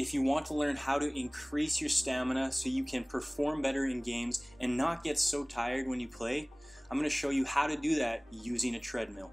If you want to learn how to increase your stamina so you can perform better in games and not get so tired when you play, I'm going to show you how to do that using a treadmill.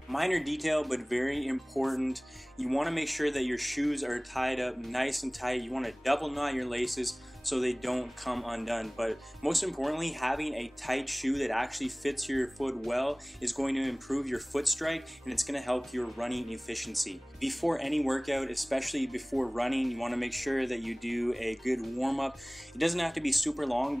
Minor detail, but very important. You want to make sure that your shoes are tied up nice and tight. You want to double knot your laces so they don't come undone. But most importantly, having a tight shoe that actually fits your foot well is going to improve your foot strike and it's going to help your running efficiency. Before any workout, especially before running, you want to make sure that you do a good warm up. It doesn't have to be super long,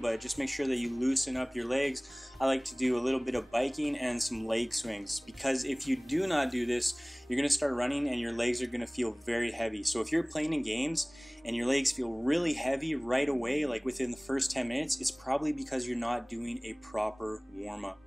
but just make sure that you loosen up your legs. I like to do a little bit of biking and some leg swings because if you do not do this, you're going to start running and your legs are going to feel very heavy. So if you're playing in games and your legs feel really heavy right away, like within the first 10 minutes, it's probably because you're not doing a proper warm up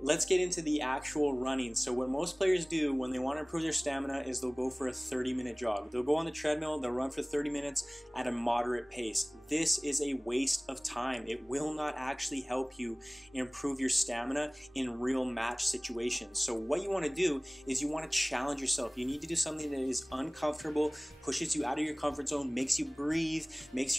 let's get into the actual running. So what most players do when they want to improve their stamina is they'll go for a 30 minute jog. They'll go on the treadmill, they'll run for 30 minutes at a moderate pace. This is a waste of time. It will not actually help you improve your stamina in real match situations. So what you want to do is you want to challenge yourself. You need to do something that is uncomfortable, pushes you out of your comfort zone, makes you breathe, makes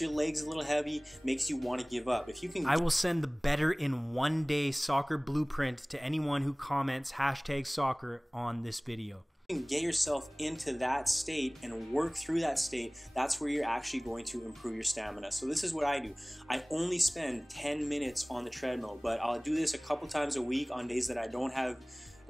your legs a little heavy, makes you want to give up. If you can I will send the better in one day soccer blueprint to anyone who comments hashtag soccer on this video. Get yourself into that state and work through that state. That's where you're actually going to improve your stamina. So this is what I do. I only spend 10 minutes on the treadmill, but I'll do this a couple times a week on days that I don't have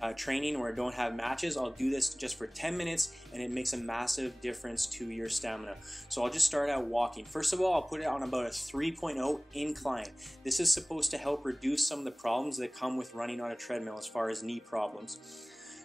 uh, training or I don't have matches, I'll do this just for 10 minutes and it makes a massive difference to your stamina. So I'll just start out walking. First of all, I'll put it on about a 3.0 incline. This is supposed to help reduce some of the problems that come with running on a treadmill as far as knee problems.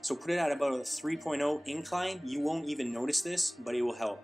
So put it at about a 3.0 incline. You won't even notice this, but it will help.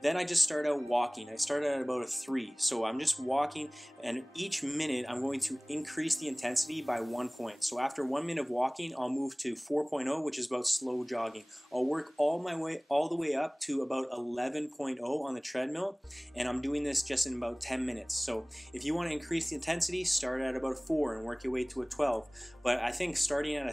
Then I just start out walking. I start at about a three. So I'm just walking, and each minute I'm going to increase the intensity by one point. So after one minute of walking, I'll move to 4.0, which is about slow jogging. I'll work all my way, all the way up to about 11.0 on the treadmill, and I'm doing this just in about 10 minutes. So if you want to increase the intensity, start at about a four and work your way to a 12. But I think starting at a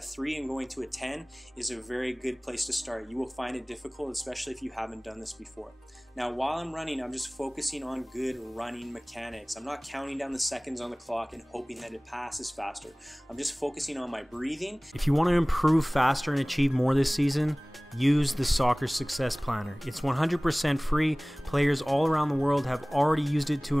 three and going to a 10 is a very good place to start. You will find it difficult, especially if you haven't done this before. Now, while I'm running, I'm just focusing on good running mechanics. I'm not counting down the seconds on the clock and hoping that it passes faster. I'm just focusing on my breathing. If you want to improve faster and achieve more this season, use the Soccer Success Planner. It's 100% free. Players all around the world have already used it to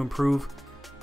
improve.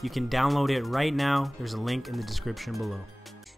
You can download it right now. There's a link in the description below.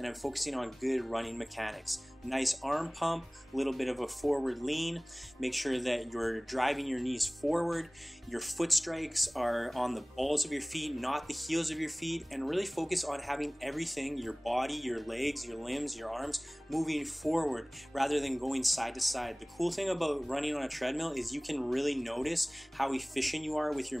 And I'm focusing on good running mechanics nice arm pump, a little bit of a forward lean. Make sure that you're driving your knees forward. Your foot strikes are on the balls of your feet, not the heels of your feet, and really focus on having everything your body, your legs, your limbs, your arms moving forward rather than going side to side. The cool thing about running on a treadmill is you can really notice how efficient you are with your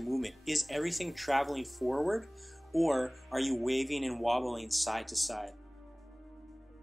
movement. Is everything traveling forward? Or are you waving and wobbling side to side?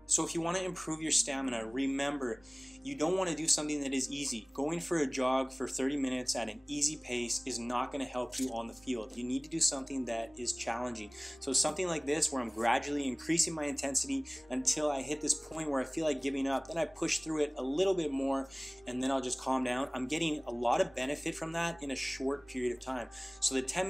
So if you want to improve your stamina, remember you don't want to do something that is easy. Going for a jog for 30 minutes at an easy pace is not going to help you on the field. You need to do something that is challenging. So something like this where I'm gradually increasing my intensity until I hit this point where I feel like giving up. Then I push through it a little bit more and then I'll just calm down. I'm getting a lot of benefit from that in a short period of time. So the 10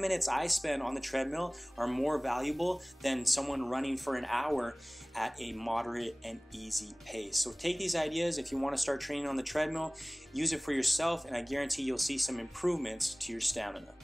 minutes I spend on the treadmill are more valuable than someone running for an hour at a moderate and easy pace. So take these ideas if you want to start training on the treadmill, use it for yourself, and I guarantee you'll see some improvements to your stamina.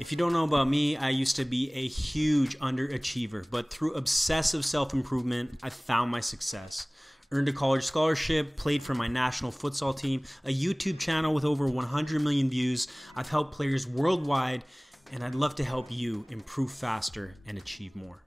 If you don't know about me, I used to be a huge underachiever, but through obsessive self improvement, I found my success. Earned a college scholarship, played for my national futsal team, a YouTube channel with over 100 million views. I've helped players worldwide, and I'd love to help you improve faster and achieve more.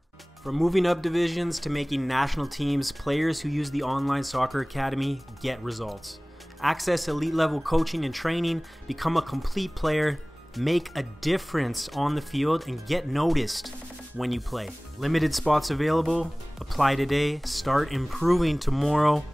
From moving up divisions to making national teams, players who use the Online Soccer Academy get results. Access elite level coaching and training, become a complete player, make a difference on the field, and get noticed when you play. Limited spots available. Apply today. Start improving tomorrow.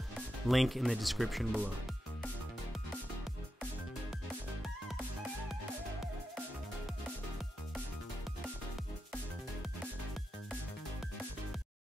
Link in the description below.